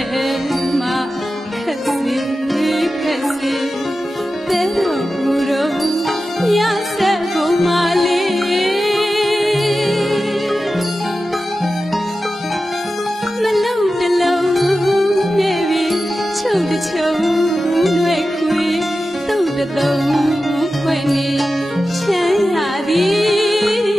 in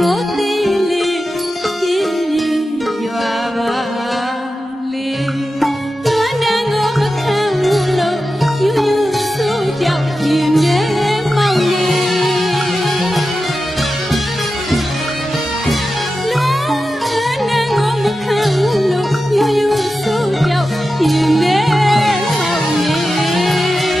ngót đi.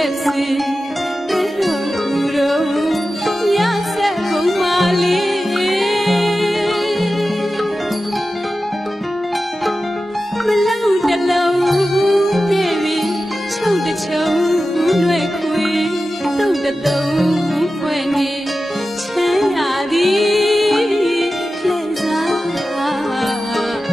See.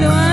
lo amo.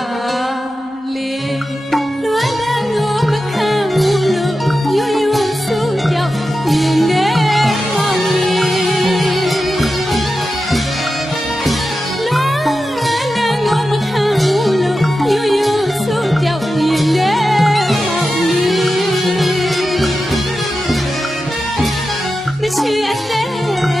merecer.